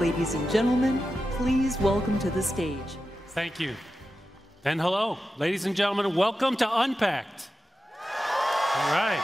Ladies and gentlemen, please welcome to the stage. Thank you. And hello, ladies and gentlemen, welcome to Unpacked. All right.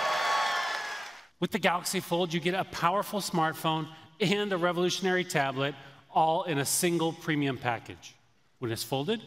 With the Galaxy Fold, you get a powerful smartphone and a revolutionary tablet all in a single premium package. When it's folded,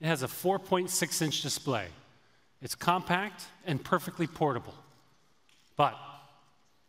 it has a 4.6 inch display. It's compact and perfectly portable. But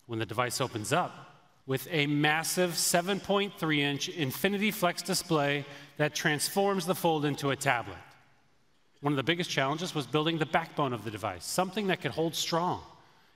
when the device opens up, with a massive 7.3 inch Infinity Flex display that transforms the fold into a tablet. One of the biggest challenges was building the backbone of the device, something that could hold strong,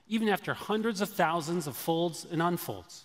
even after hundreds of thousands of folds and unfolds.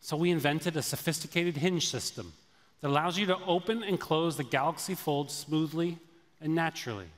So we invented a sophisticated hinge system that allows you to open and close the Galaxy Fold smoothly and naturally.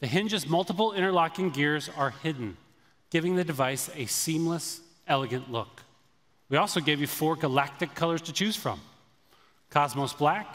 The hinge's multiple interlocking gears are hidden, giving the device a seamless, elegant look. We also gave you four galactic colors to choose from Cosmos Black,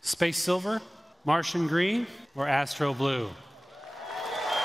Space Silver, Martian Green, or Astro Blue.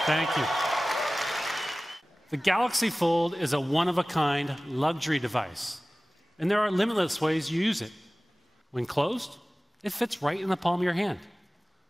Thank you. The Galaxy Fold is a one of a kind luxury device, and there are limitless ways you use it. When closed, it fits right in the palm of your hand.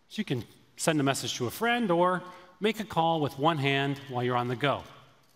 So you can send a message to a friend or make a call with one hand while you're on the go.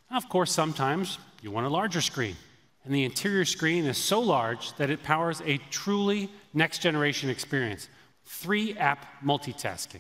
Of course, sometimes you want a larger screen, and the interior screen is so large that it powers a truly next generation experience three app multitasking.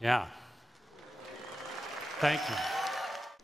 Yeah. Thank you.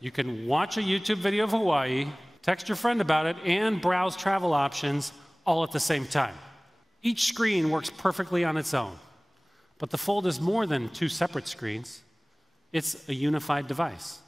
You can watch a YouTube video of Hawaii, text your friend about it, and browse travel options all at the same time. Each screen works perfectly on its own. But the Fold is more than two separate screens, it's a unified device.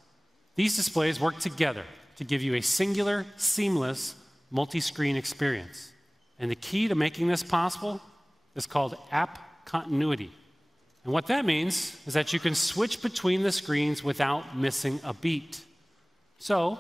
These displays work together to give you a singular, seamless, multi screen experience. And the key to making this possible is called app continuity. And what that means is that you can switch between the screens without missing a beat. So,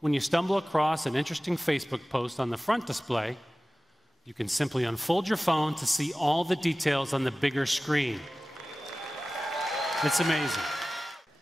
when you stumble across an interesting Facebook post on the front display, you can simply unfold your phone to see all the details on the bigger screen. It's amazing.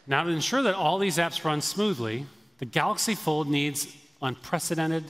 Now, to ensure that all these apps run smoothly, the Galaxy Fold needs unprecedented,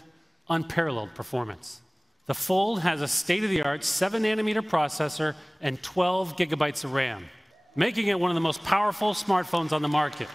unparalleled performance. The Fold has a state of the art 7 nanometer processor and 12 gigabytes of RAM, making it one of the most powerful smartphones on the market.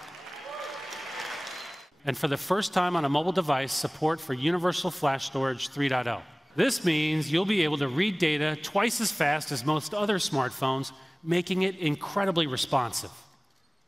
And for the first time on a mobile device, support for Universal Flash Storage 3.0. This means you'll be able to read data twice as fast as most other smartphones, making it incredibly responsive.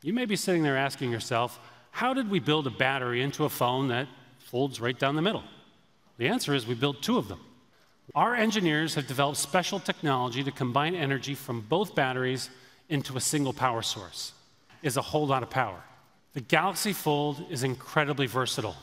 You may be sitting there asking yourself, how did we build a battery into a phone that folds right down the middle? The answer is we built two of them. Our engineers have developed special technology to combine energy from both batteries into a single power source. Is a whole lot of power. The Galaxy Fold is incredibly versatile.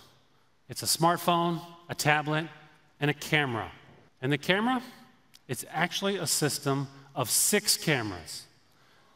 It's a smartphone, a tablet, and a camera. And the camera, it's actually a system of six cameras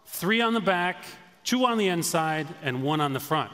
three on the back, two on the inside, and one on the front.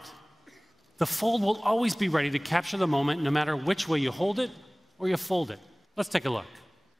The fold will always be ready to capture the moment no matter which way you hold it or you fold it. Let's take a look.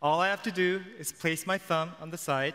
All I have to do is place my thumb on the side,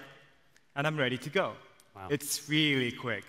and I'm ready to go. Wow. It's really quick.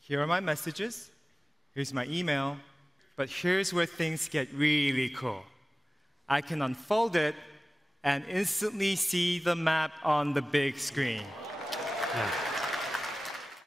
Here are my messages. Here's my email. But here's where things get really cool. I can unfold it and instantly see the map on the big screen. Yeah.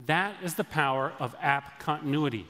That is the power of app continuity.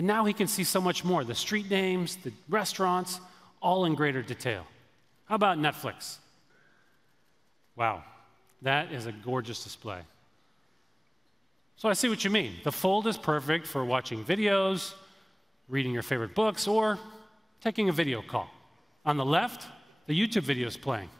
And now he can see so much more the street names, the restaurants, all in greater detail. How about Netflix? Wow, that is a gorgeous display. So I see what you mean. The fold is perfect for watching videos, reading your favorite books, or taking a video call. On the left, the YouTube video is playing.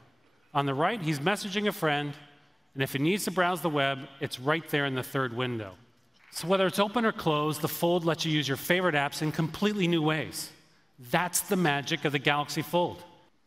On the right, he's messaging a friend, and if he needs to browse the web, it's right there in the third window. So whether it's open or closed, the Fold lets you use your favorite apps in completely new ways. That's the magic of the Galaxy Fold.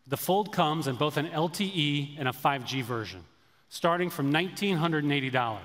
The Fold comes in both an LTE and a 5G version, starting from $1,980,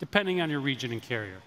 depending on your region and carrier.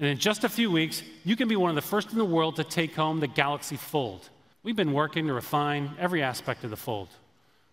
And in just a few weeks, you can be one of the first in the world to take home the Galaxy Fold. We've been working to refine every aspect of the Fold.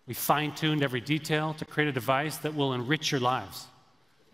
We fine tuned every detail to create a device that will enrich your lives.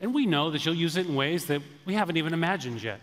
And we know that you'll use it in ways that we haven't even imagined yet.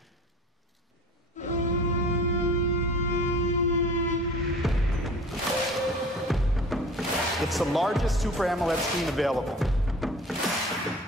It's the largest Super AMOLED screen available.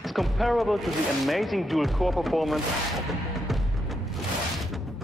It's comparable to the amazing dual-core performance.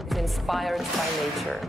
It's inspired by nature.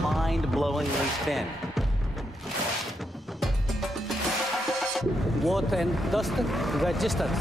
Mind-blowingly thin. Water and dust resistance.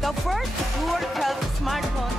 The first dual curve smartphone.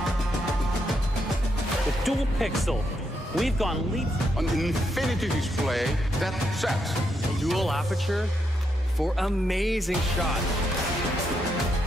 The dual pixel. We've gone leaps. An infinity display that sets. Dual aperture for amazing shots.